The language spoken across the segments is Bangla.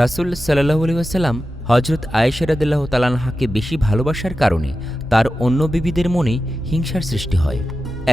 রাসুল সাল্লাহ আলী আসাল্লাম হজরত আয়েশারাদিল্লাহ তালানহাকে বেশি ভালোবাসার কারণে তার অন্য বিবিদের মনে হিংসার সৃষ্টি হয়।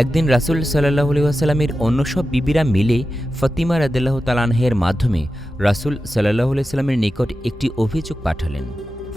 একদিন রাসুল সাল্লাহ আলী আসাল্লামের অন্য সব বিবিরা মিলে ফতিমা রাদিল্লাহ তালানহের মাধ্যমে রাসুল সাল্লাহ আলি সাল্লামের নিকট একটি অভিযোগ পাঠালেন।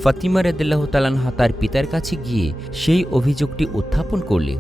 ফাতিমা রাদিল্লাহ তালানহা তার পিতার কাছে গিয়ে সেই অভিযোগটি উত্থাপন করলে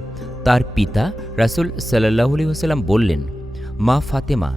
তার পিতা রাসুল সাল্লাহ আলী আসাল্লাম বললেন, মা ফাতেমা,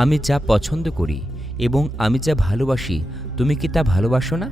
আমি যা পছন্দ করি এবং আমি যা ভালোবাসি, তুমি কি তা ভালোবাসো না?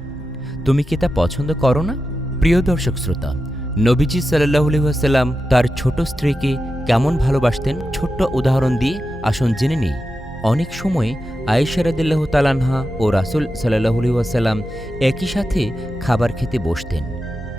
তুমি কি তা পছন্দ করো না? প্রিয় দর্শক শ্রোতা, নবীজি সাল্লাহলি আসাল্লাম তার ছোট স্ত্রীকে কেমন ভালোবাসতেন? ছোট্ট উদাহরণ দিয়ে আসন জেনে নেই। অনেক সময় আয়েশারাদিল্লাহ তালানহা ও রাসুল সাল্লাহলি আসাল্লাম একই সাথে খাবার খেতে বসতেন।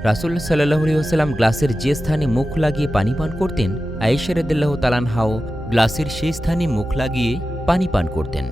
রাসুল সাল্লাহলি আসাল্লাম গ্লাসের যে স্থানে মুখ লাগিয়ে পানি পান করতেন আয়েশারাদিল্লাহ তালানহাও গ্লাসের সেই স্থানে মুখ লাগিয়ে পানি পান করতেন।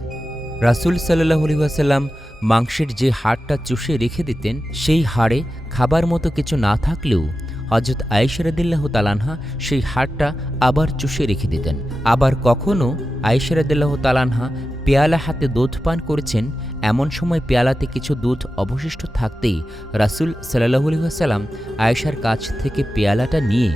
রাসুল সাল্লাহ আসাল্লাম মাংসের যে হাড়টা চুষে রেখে দিতেন, সেই হাড়ে খাবার মতো কিছু না থাকলেও হজরত আয়েশরাদিল্লাহ তালানহা সেই হাড়টা আবার চুষে রেখে দিতেন। আবার কখনও আয়েশরাদিল্লাহ তালানহা পেয়ালা হাতে দুধ পান করেছেন, এমন সময় পেয়ালাতে কিছু দুধ অবশিষ্ট থাকতেই রাসুল সাল্লাহলি আসাল্লাম আয়েশার কাছ থেকে পেয়ালাটা নিয়ে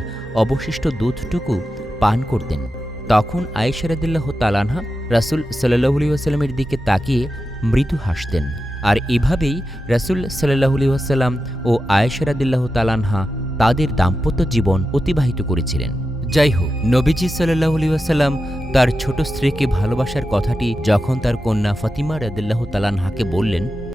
অবশিষ্ট দুধটুকু পান করতেন। তখন আয়েশারাদিল্লাহ তালানহা রাসুল সাল্লাহলি আসাল্লামের দিকে তাকিয়ে মৃদু হাসতেন। আর এভাবেই রাসুল সাল্লাহলি আসাল্লাম ও আয়েশারাদিল্লাহ তালানহা তাদের দাম্পত্য জীবন অতিবাহিত করেছিলেন। যাই হোক, নবীজি সাল্লাহ আসাল্লাম তার ছোট স্ত্রীকে ভালোবাসার কথাটি যখন তার কন্যা ফতিমা রাদিল্লাহ তালানহাকে বললেন,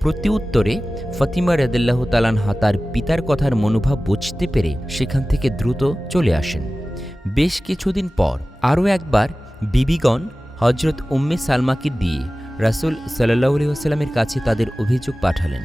প্রত্যুত্তরে ফতিমা রাদিল্লাহ তালানহা তার পিতার কথার মনোভাব বুঝতে পেরে সেখান থেকে দ্রুত চলে আসেন। বেশ কিছুদিন পর আরও একবার বিবিগণ হজরত উম্মে সালমাকে দিয়ে রাসুল সাল্লাহ আসাল্লামের কাছে তাদের অভিযোগ পাঠালেন।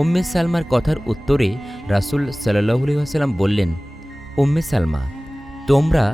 উম্মে সালমার কথার উত্তরে রাসুল সাল্লাহ আসাল্লাম বললেন, উম্মে সালমা, তোমরা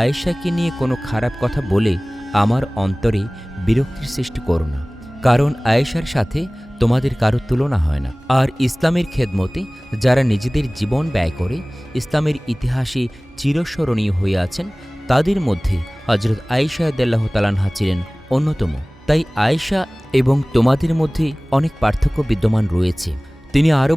আয়েশাকে নিয়ে কোনো খারাপ কথা বলে আমার অন্তরে বিরক্তির সৃষ্টি করো না, কারণ আয়েশার সাথে তোমাদের কারও তুলনা হয় না। আর ইসলামের খেদমতে যারা নিজেদের জীবন ব্যয় করে, ইসলামের ইতিহাসে চিরস্মরণীয় হয়ে আছেন তাদের মধ্যে হজরত আয়েশা দেল্লাহ তালানহা ছিলেন অন্যতম। তাই আয়েশা এবং তোমাদের মধ্যে অনেক পার্থক্য বিদ্যমান রয়েছে। তিনি আরও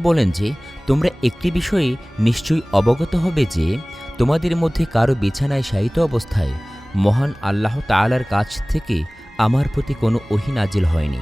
বলেন যে, তোমরা একটি বিষয়ে নিশ্চয়ই অবগত হবে যে, তোমাদের মধ্যে কারও বিছানায় শায়িত অবস্থায় মহান আল্লাহ তালার কাছ থেকে আমার প্রতি কোনো ওহি নাজিল হয়নি।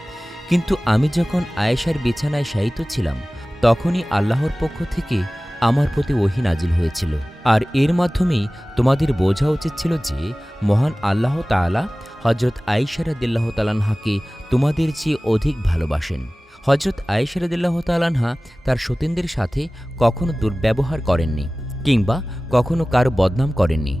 কিন্তু আমি যখন আয়েশার বিছানায় শায়িত ছিলাম, তখনই আল্লাহর পক্ষ থেকে আমার প্রতি ওহি নাজিল হয়েছিল। আর এর মাধ্যমেই তোমাদের বোঝা উচিত ছিল যে, মহান আল্লাহ তাআলা হজরত আইসারাদিল্লাহ তালানহাকে তোমাদের চেয়ে অধিক ভালোবাসেন। হজরত আয়েশারদুল্লাহ তালানহা তার সতীনদের সাথে কখনো দুর্ব্যবহার করেননি কিংবা কখনো কারও বদনাম করেননি,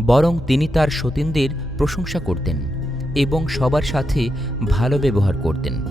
বরং তিনি তার সতীনদের প্রশংসা করতেন এবং সবার সাথে ভালো ব্যবহার করতেন।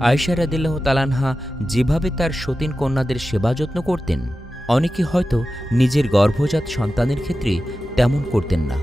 আয়েশারাদিল্লাহ তালানহা যেভাবে তার সতীন কন্যাদের সেবা যত্ন করতেন অনেকে হয়তো নিজের গর্ভজাত সন্তানের ক্ষেত্রে তেমন করতেন না।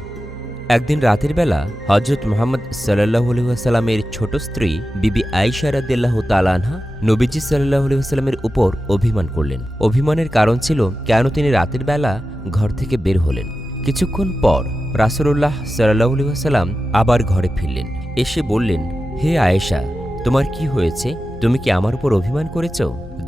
একদিন রাতের বেলা হজরত মোহাম্মদ সাল্লাহ সাল্লামের ছোট স্ত্রী বিবি আইসা রাদিল্লাহ তালানহা নবীজি সাল্লাহ সাল্লামের উপর অভিমান করলেন। অভিমানের কারণ ছিল কেন তিনি রাতের বেলা ঘর থেকে বের হলেন। কিছুক্ষণ পর রাসুল্লাহ সাল্লাহ সাল্লাম আবার ঘরে ফিরলেন। এসে বললেন, হে আয়েশা, তোমার কি হয়েছে? তুমি কি আমার উপর অভিমান করেছ?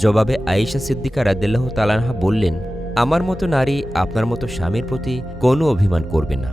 জবাবে আয়েশা সিদ্দিকা রাদিল্লাহ তালানহা বললেন, আমার মতো নারী আপনার মতো স্বামীর প্রতি কোনো অভিমান করবে না।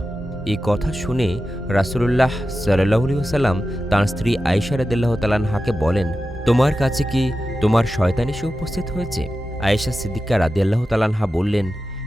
এই কথা শুনে রাসুলুল্লাহ সাল্লাহলি সাল্লাম তাঁর স্ত্রী আয়েশা রাদিল্লাহ তালানহাকে বলেন, তোমার কাছে কি তোমার শয়তান এসে উপস্থিত হয়েছে? আয়েশা সিদ্দিকা রাদিয়াল্লাহ তালানহা বললেন,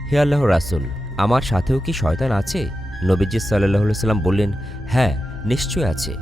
হে আল্লাহ রাসুল, আমার সাথেও কি শয়তান আছে? নবীজি সাল্লাহ সাল্লাম বললেন হ্যাঁ নিশ্চয় আছে।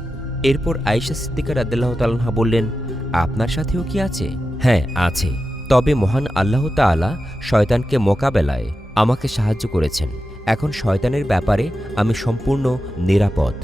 এরপর আয়েশা সিদ্দিকা রাদিল্লাহ তালানহা বললেন, আপনার সাথেও কি আছে? হ্যাঁ আছে। তবে মহান আল্লাহ তাআলা শয়তানকে মোকাবেলায় আমাকে সাহায্য করেছেন। এখন শয়তানের ব্যাপারে আমি সম্পূর্ণ নিরাপদ।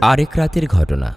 আরেক রাতের ঘটনা।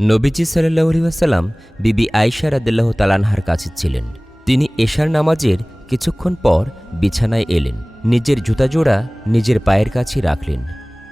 নবীজি সাল্লাহ আসাল্লাম বিবি আয়সা রাদিল্লাহ তালানহার কাছে ছিলেন। তিনি এশার নামাজের কিছুক্ষণ পর বিছানায় এলেন। নিজের জুতাজোড়া নিজের পায়ের কাছে রাখলেন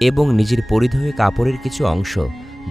এবং নিজের পরিধেয় কাপড়ের কিছু অংশ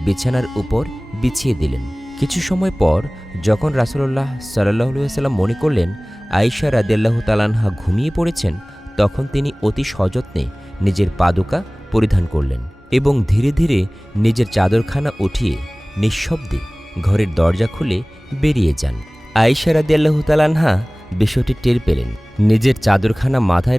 বিছানার উপর বিছিয়ে দিলেন। কিছু সময় পর যখন রাসুল্লাহ সাল্লাহ সাল্লাম মনে করলেন আয়েশা রাদিল্লাহ তালানহা ঘুমিয়ে পড়েছেন, তখন তিনি অতি সযত্নে নিজের পাদুকা পরিধান করলেন এবং ধীরে ধীরে নিজের চাদরখানা উঠিয়ে নিঃশব্দে ঘরের দরজা খুলে বেরিয়ে যান। আয়েশা রাদিয়াল্লাহু তালানহা বিষয়টি টের পেলেন। নিজের চাদরখানা মাথায়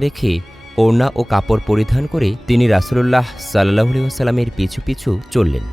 রেখে ওড়না ও কাপড় পরিধান করে তিনি রাসুলুল্লাহ সাল্লাহ সাল্লামের পিছু পিছু চললেন।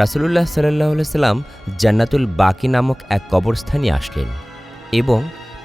রাসুলুল্লাহ সাল্লাহ সাল্লাম জান্নাতুল বাকি নামক এক কবরস্থানে আসলেন এবং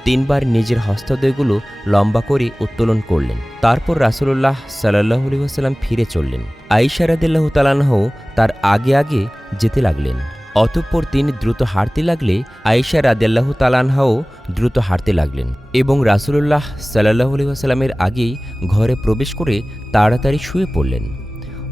তিনবার নিজের হস্তদয়গুলো লম্বা করে উত্তোলন করলেন। তারপর রাসুলুল্লাহ সাল্লাহ সাল্লাম ফিরে চললেন। আইসা রাদিল্লাহ তালানহ তার আগে আগে যেতে লাগলেন, অতঃপর তিনি দ্রুত হাঁটতে লাগলে আয়েশা রাদেল্লাহ তালানহাও দ্রুত হাঁটতে লাগলেন এবং রাসুলুল্লাহ সাল্লাহ সাল্লামের আগেই ঘরে প্রবেশ করে তাড়াতাড়ি শুয়ে পড়লেন।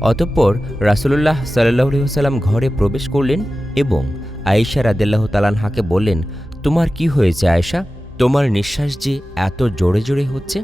অতঃপর রাসুলুল্লাহ সাল্লাহ সাল্লাম ঘরে প্রবেশ করলেন এবং আয়েশা রাদেল্লাহ তালানহাকে বললেন, তোমার কি হয়েছে আয়েশা? তোমার নিঃশ্বাস যে এত জোরে জোরে হচ্ছে,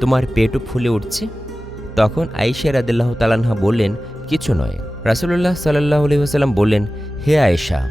তোমার পেটও ফুলে উঠছে? তখন আয়েশা রাদেল্লাহ তালানহা বললেন, কিছু নয়। রাসুলুল্লাহ সাল্লাহ সাল্লাম বললেন, হে আয়েশা,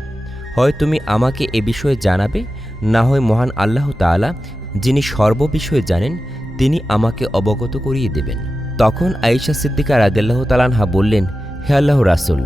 হয় তুমি আমাকে এ বিষয়ে জানাবে? না হয় মহান আল্লাহ তাআলা, যিনি সর্ববিষয়ে জানেন, তিনি আমাকে অবগত করিয়ে দেবেন। তখন আয়েশা সিদ্দিকা রাদেল্লাহ তালানহা বললেন, হে আল্লাহ রাসুল,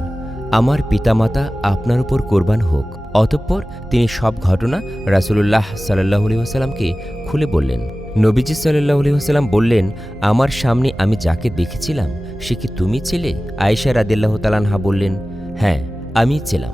আমার পিতামাতা আপনার উপর কোরবান হোক। অতঃপর তিনি সব ঘটনা রাসুলুল্লাহ সাল্লাহ সাল্লামকে খুলে বললেন। নবীজি সাল্লাহ সাল্লাম বললেন, আমার সামনে আমি যাকে দেখেছিলাম, সে কি তুমি ছিলে? আয়েশা রাদিল্লাহ তালানহা বললেন হ্যাঁ আমি ছিলাম।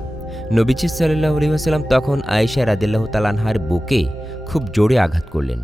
নবীজি সাল্লাহ সাল্লাম তখন আয়েশা রাদিল্লাহ তালানহার বুকে খুব জোরে আঘাত করলেন।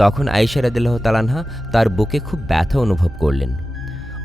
তখন আয়েশা রাদিল্লাহ তালানহা তার বুকে খুব ব্যথা অনুভব করলেন।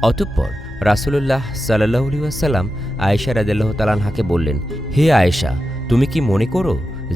অতঃপর রাসুলুল্লাহ সাল্লাহ সাল্লাম আয়েশা রাদিল্লাহ তালানহাকে বললেন, হে আয়েশা, তুমি কি মনে করো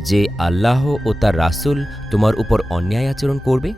যে আল্লাহ ও তার রাসূল তোমার উপর অন্যায় আচরণ করবে?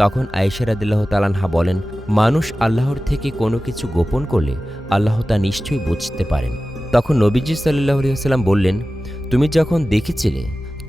তখন আয়েশা রাদিল্লাহ তালানহা বলেন, মানুষ আল্লাহর থেকে কোনো কিছু গোপন করলে আল্লাহ তা নিশ্চয়ই বুঝতে পারেন। তখন নবীজি সাল্লাহ সাল্লাম বললেন, তুমি যখন দেখেছিলে,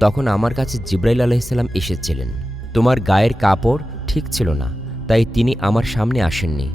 তখন আমার কাছে জিব্রাইল আলাইসাল্লাম এসেছিলেন। তোমার গায়ের কাপড় ঠিক ছিল না, তাই তিনি আমার সামনে আসেননি,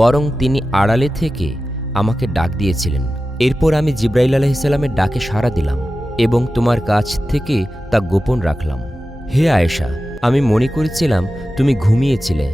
বরং তিনি আড়ালে থেকে আমাকে ডাক দিয়েছিলেন। এরপর আমি জিব্রাইল আলাইসাল্লামের ডাকে সাড়া দিলাম এবং তোমার কাছ থেকে তা গোপন রাখলাম। হে আয়েশা, আমি মনে করেছিলাম তুমি ঘুমিয়েছিলে,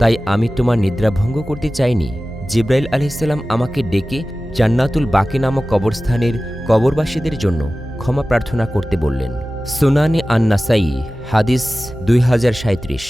তাই আমি তোমার নিদ্রা ভঙ্গ করতে চাইনি। জিব্রাইল আলাইসাল্লাম আমাকে ডেকে জান্নাতুল বাকি নামক কবরস্থানের কবরবাসীদের জন্য ক্ষমা প্রার্থনা করতে বললেন। সুনানি আন্নাসাই, হাদিস দুই হাজার সাঁত্রিশ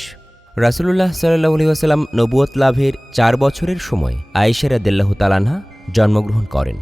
রাসুলুল্লাহ সাল্লাহ নবুয়ত লাভের চার বছরের সময় আয়েশারা দেল্লাহ তালানহা জন্মগ্রহণ করেন।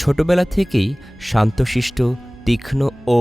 ছোটবেলা থেকেই শান্তশিষ্ট, তীক্ষ্ণ ও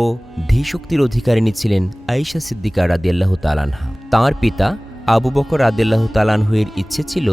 ধীশক্তির অধিকারিণী ছিলেন আয়েশা সিদ্দিকা রাদিয়াল্লাহ তালানহা তাঁর পিতা আবু বকর রাদিয়াল্লাহ তালানহুয়ের ইচ্ছে ছিল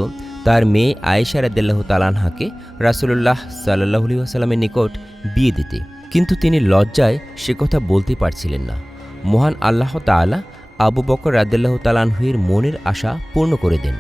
তার মেয়ে আয়েশা রাদিয়াল্লাহ তালানহাকে রাসুলুল্লাহ সাল্লাহ আসাল্লামের নিকট বিয়ে দিতে। কিন্তু তিনি লজ্জায় সে কথা বলতে পারছিলেন না। মহান আল্লাহ তাআলা আবু বকর রাদিয়াল্লাহ তালানহুয়ের মনের আশা পূর্ণ করে দেন।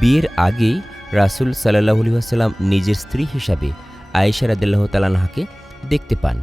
বিয়ের আগেই রাসুল সাল্লাহ আসাল্লাম নিজের স্ত্রী হিসাবে আয়েশা রাদিল্লাহ তালানহাকে দেখতে পান।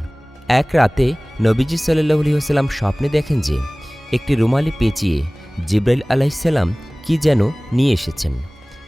এক রাতে নবীজি সাল্লাহ সাল্লাম স্বপ্নে দেখেন যে একটি রুমালি পেঁচিয়ে জিব্রাইল আলাইসাল্লাম কি যেন নিয়ে এসেছেন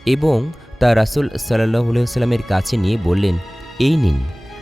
এবং তা রাসুল সাল্লাহ সাল্লামের কাছে নিয়ে বললেন, এই নিন,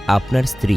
আপনার স্ত্রী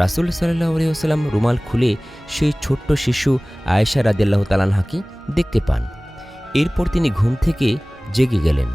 রাসুল সাল্লাহ সাল্লাম রুমাল খুলে সেই ছোট্ট শিশু আয়েশা রাদিল্লাহ তালানহাকে দেখতে পান। এরপর তিনি ঘুম থেকে জেগে গেলেন।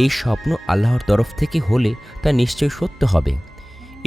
এই স্বপ্ন আল্লাহর তরফ থেকে হলে তা নিশ্চয় সত্য হবে।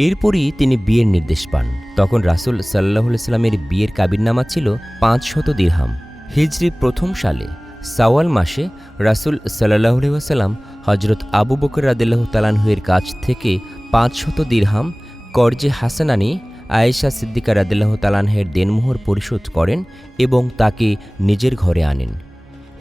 এরপরই তিনি বিয়ের নির্দেশ পান। তখন রাসুল সাল্লাহ সাল্লামের বিয়ের কাবিরনামা ছিল পাঁচ শত দিরহাম। হিজরি প্রথম সালে, সাওয়াল মাসে, রাসুল সাল্লাহ সাল্লাম হজরত আবু বকর রাদিল্লাহ তালানহুয়ের কাছ থেকে পাঁচ শত দিরহাম কর্জে হাসানানি আয়েশা সিদ্দিকা রাদিল্লাহ তালানহের দেনমোহর পরিশোধ করেন এবং তাকে নিজের ঘরে আনেন।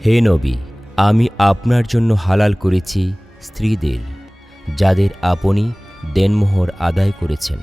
হে নবী, আমি আপনার জন্য হালাল করেছি স্ত্রীদের, যাদের আপনি দেনমোহর আদায় করেছেন।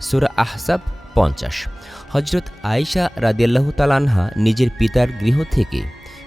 সুরা আহসাব পঞ্চাশ। হজরত আয়েশা রাদিয়াল্লাহ তালানহা নিজের পিতার গৃহ থেকে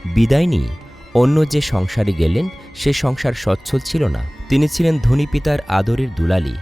বিদায় নিয়ে অন্য যে সংসারে গেলেন, সে সংসার সচ্ছল ছিল না। তিনি ছিলেন ধনী পিতার আদরের দুলালি।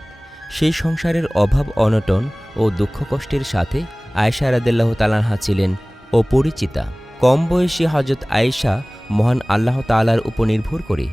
সেই সংসারের অভাব, অনটন ও দুঃখ কষ্টের সাথে আয়েশা রাদিল্লাহ তালানহা ছিলেন অপরিচিতা। কম বয়সী হজরত আয়েশা মহান আল্লাহ তালার উপর নির্ভর করে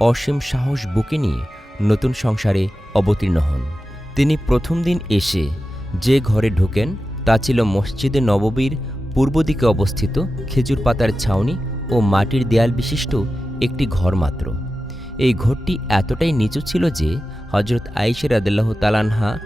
অসীম সাহস বুকে নিয়ে নতুন সংসারে অবতীর্ণ হন। তিনি প্রথম দিন এসে যে ঘরে ঢোকেন, তা ছিল মসজিদে নববীর পূর্ব দিকে অবস্থিত খেজুর পাতার ছাউনি ও মাটির দেয়াল বিশিষ্ট একটি ঘর মাত্র। এই ঘরটি এতটাই নিচু ছিল যে হজরত আয়েশা রাদিল্লাহ তালানহা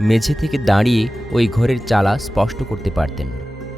মেঝে থেকে দাঁড়িয়ে ওই ঘরের চালা স্পষ্ট করতে পারতেন।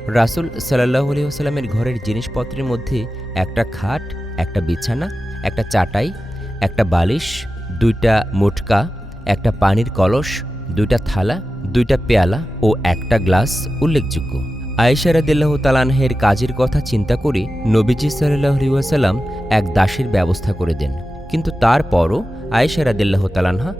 রাসুল সাল্লাহ আলহিহাস্লামের ঘরের জিনিসপত্রের মধ্যে একটা খাট, একটা বিছানা, একটা চাটাই, একটা বালিশ, দুইটা মোটকা, একটা পানির কলস, দুইটা থালা, দুইটা পেয়ালা ও একটা গ্লাস উল্লেখযোগ্য। আয়েশারাদিল্লাহ তালানহের কাজের কথা চিন্তা করে নবীজি সাল্লাহ আলিউসাল্লাম এক দাসের ব্যবস্থা করে দেন। কিন্তু তারপরও আয়েশারাদিল্লাহ তালানহা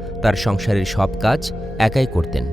তার সংসারের সব কাজ একাই করতেন।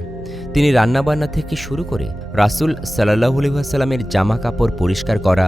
তিনি রান্নাবান্না থেকে শুরু করে রাসুল সাল্লাহ জামা কাপড় পরিষ্কার করা,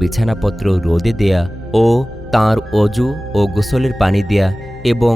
বিছানাপত্র রোদে দেয়া ও তাঁর অজু ও গোসলের পানি দেয়া এবং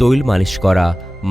তৈল মালিশ করা,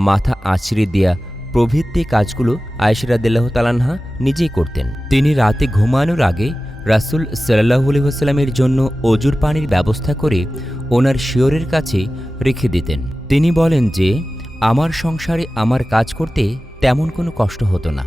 মাথা আছড়ে দেয়া প্রভৃতি কাজগুলো আয়সরাদিল্লাহ তালানহা নিজেই করতেন। তিনি রাতে ঘুমানোর আগে রাসুল সাল্লাহ আলহিহাস্লামের জন্য অজুর পানির ব্যবস্থা করে ওনার শিয়রের কাছে রেখে দিতেন। তিনি বলেন যে, আমার সংসারে আমার কাজ করতে তেমন কোনো কষ্ট হতো না।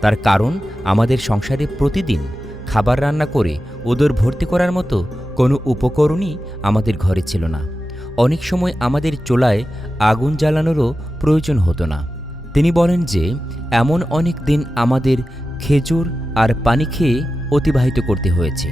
তার কারণ, আমাদের সংসারে প্রতিদিন খাবার রান্না করে ওদর ভর্তি করার মতো কোনো উপকরণই আমাদের ঘরে ছিল না। অনেক সময় আমাদের চোলায় আগুন জ্বালানোরও প্রয়োজন হতো না। তিনি বলেন যে, এমন অনেক দিন আমাদের খেজুর আর পানি খেয়ে অতিবাহিত করতে হয়েছে।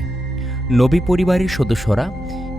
নবী পরিবারের সদস্যরা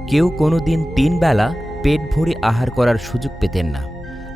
কেউ কোনো দিন তিন বেলা পেট ভরে আহার করার সুযোগ পেতেন না।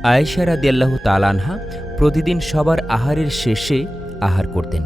আয়েশারা দিয়াল্লাহ তালানহা প্রতিদিন সবার আহারের শেষে আহার করতেন।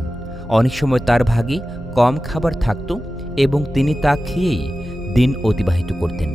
অনেক সময় তার ভাগে কম খাবার থাকত এবং তিনি তা খেয়েই দিন অতিবাহিত করতেন।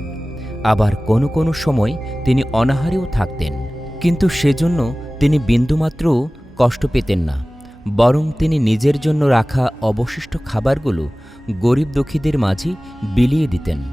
আবার কোনো কোনো সময় তিনি অনাহারেও থাকতেন। কিন্তু সেজন্য তিনি বিন্দুমাত্রও কষ্ট পেতেন না। বরং তিনি নিজের জন্য রাখা অবশিষ্ট খাবারগুলো গরিব দুঃখীদের মাঝে বিলিয়ে দিতেন।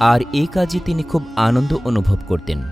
আর এই কাজে তিনি খুব আনন্দ অনুভব করতেন।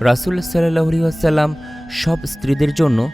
রাসুল সাল্লাহসাল্লাম সব স্ত্রীদের জন্য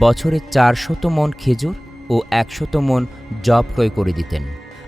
বছরে চারশত মন খেজুর ও একশত মন জব ক্রয় করে দিতেন।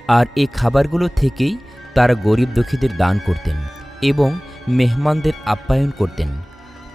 আর এই খাবারগুলো থেকেই তারা গরিব দুঃখীদের দান করতেন এবং মেহমানদের আপ্যায়ন করতেন।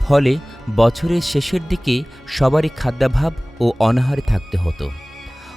ফলে বছরের শেষের দিকে সবারই খাদ্যাভাব ও অনাহারে থাকতে হতো।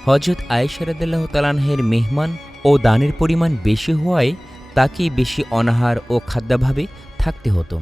হজরত আয়েশারদাল্লাহ তালানহের মেহমান ও দানের পরিমাণ বেশি হওয়ায় তাকেই বেশি অনাহার ও খাদ্যাভাবে থাকতে হতো।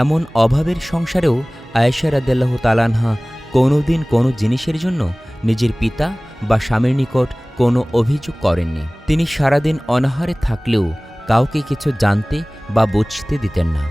এমন অভাবের সংসারেও আয়েশা রাদ্দাল্লাহ তালানহা কোনো দিন কোনো জিনিসের জন্য নিজের পিতা বা স্বামীর নিকট কোনো অভিযোগ করেননি। তিনি সারাদিন অনাহারে থাকলেও কাউকে কিছু জানতে বা বুঝতে দিতেন না।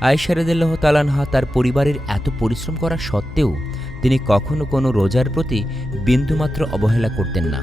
আয়েশা তালানহা তার পরিবারের এত পরিশ্রম করা সত্ত্বেও তিনি কখনো কোনো রোজার প্রতি বিন্দুমাত্র অবহেলা করতেন না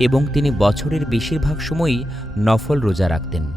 এবং তিনি বছরের বেশিরভাগ সময়ই নফল রোজা রাখতেন।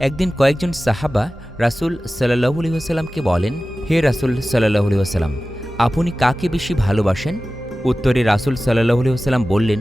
একদিন কয়েকজন সাহাবা রাসুল সাল্লাহ আলহিহাস্লামকে বলেন, হে রাসুল সাল্লাহ আলহিহাস্লাম আপনি কাকে বেশি ভালোবাসেন? উত্তরে রাসুল সাল্লাহ আলহিহাস্লাম বললেন,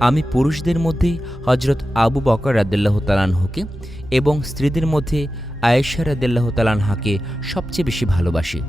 আমি পুরুষদের মধ্যে হজরত আবু বকর রাদ্দাল্লাহ তালানহকে এবং স্ত্রীদের মধ্যে আয়েশা রাদ্দাল্লাহ তালানহাকে সবচেয়ে বেশি ভালোবাসি।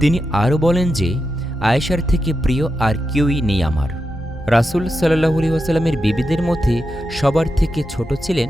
তিনি আরও বলেন যে, আয়েশার থেকে প্রিয় আর কেউই নেই আমার। রাসুল সাল্লাহ আলহিহাস্লামের বিবিদের মধ্যে সবার থেকে ছোট ছিলেন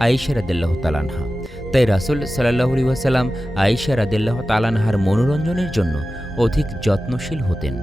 আয়েশা রাদিল্লাহ তালানহা তাই রাসুল সাল্লাহ ওয়াসাল্লাম আয়েশা রাদিল্লাহ তালানহার মনোরঞ্জনের জন্য অধিক যত্নশীল হতেন।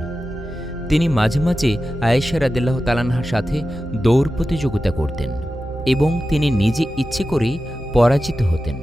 তিনি মাঝে মাঝে আয়েশা রাদিল্লাহ তালানহার সাথে দৌড় প্রতিযোগিতা করতেন এবং তিনি নিজে ইচ্ছে করেই পরাজিত হতেন।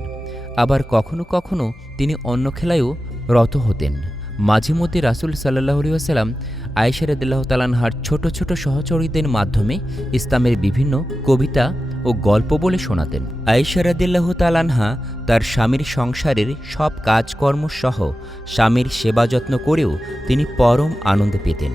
আবার কখনো কখনো তিনি অন্য খেলায়ও রত হতেন। মাঝে মধ্যে রাসুল সাল্লাহ আলিয়াসাল্লাম আয়েশা রাদিল্লাহ তালানহার ছোট ছোট সহচরীদের মাধ্যমে ইসলামের বিভিন্ন কবিতা ও গল্প বলে শোনাতেন। আয়েশারাদিল্লাহ তালানহা তার স্বামীর সংসারের সব কাজকর্ম সহ স্বামীর সেবা যত্ন করেও তিনি পরম আনন্দ পেতেন।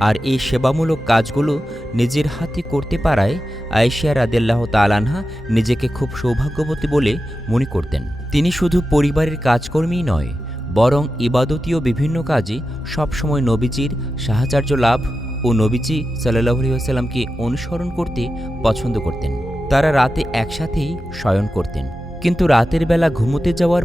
আর এই সেবামূলক কাজগুলো নিজের হাতে করতে পারায় আয়েশা রাদিল্লাহ তালানহা নিজেকে খুব সৌভাগ্যবতী বলে মনে করতেন। তিনি শুধু পরিবারের কাজকর্মীই নয়, বরং ইবাদতীয় বিভিন্ন কাজে সবসময় নবীজির সাহায্য লাভ ও নবীজি সাল্লাহ আলিয়াল্লামকে অনুসরণ করতে পছন্দ করতেন। তারা রাতে একসাথেই শয়ন করতেন। কিন্তু রাতের বেলা ঘুমোতে যাওয়ার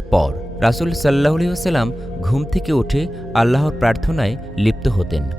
পর রাসুল সাল্লাহ সাল্লাম ঘুম থেকে উঠে আল্লাহর প্রার্থনায় লিপ্ত হতেন।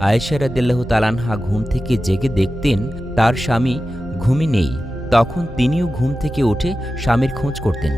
আয়েশা রাদিল্লাহ তালানহা ঘুম থেকে জেগে দেখতেন, তার স্বামী ঘুমই নেই। তখন তিনিও ঘুম থেকে উঠে স্বামীর খোঁজ করতেন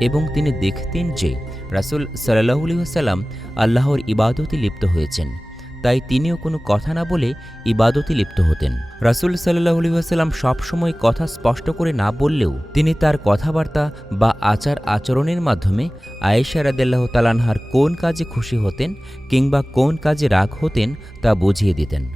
এবং তিনি দেখতেন যে রাসুল সাল্লাহ সাল্লাম আল্লাহর ইবাদতে লিপ্ত হয়েছেন। তাই তিনিও কোনো কথা না বলে ইবাদতে লিপ্ত হতেন। রাসুল সাল্লাহ আলহিহাসাল্লাম সবসময় কথা স্পষ্ট করে না বললেও তিনি তার কথাবার্তা বা আচার আচরণের মাধ্যমে আয়েশা রাদেল্লাহ তালানহার কোন কাজে খুশি হতেন কিংবা কোন কাজে রাগ হতেন তা বুঝিয়ে দিতেন।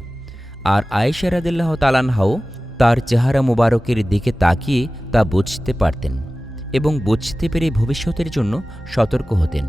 আর আয়েশা রাদেল্লাহ তালানহাও তার চেহারা মুবারকের দিকে তাকিয়ে তা বুঝতে পারতেন। এবং বুঝতে পেরে ভবিষ্যতের জন্য সতর্ক হতেন।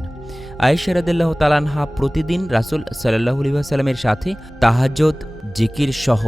আয়েশা রাদেল্লাহ তালানহা প্রতিদিন রাসুল সাল্লাহ আলহিহাসাল্লামের সাথে তাহাজ্জত জিকির সহ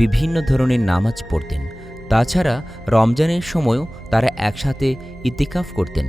বিভিন্ন ধরনের নামাজ পড়তেন। তাছাড়া রমজানের সময়ও তারা একসাথে ইতিকাফ করতেন।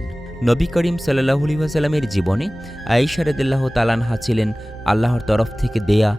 নবী করিম সাল্লাহ আলহিহাসাল্লামের জীবনে আয়েশা রাদেল্লাহ তালানহা ছিলেন আল্লাহর তরফ থেকে দেয়া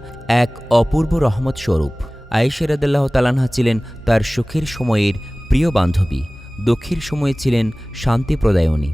এক অপূর্ব রহমত স্বরূপ। আয়েশা রাদেল্লাহ তালানহা ছিলেন তার সুখের সময়ের প্রিয় বান্ধবী। দুঃখের সময়ে ছিলেন শান্তি প্রদায়নী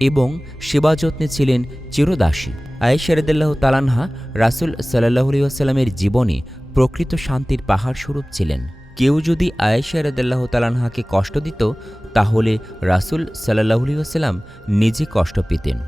এবং সেবাযত্নে ছিলেন চিরদাসী। আয়েশারদুল্লাহ তালানহা রাসুল সাল্লাহ আসাল্লামের জীবনে প্রকৃত শান্তির পাহাড় স্বরূপ ছিলেন। কেউ যদি আয়েশারদুল্লাহ তালানহাকে কষ্ট দিত, তাহলে রাসুল সাল্লাহ আসাল্লাম নিজে কষ্ট পেতেন।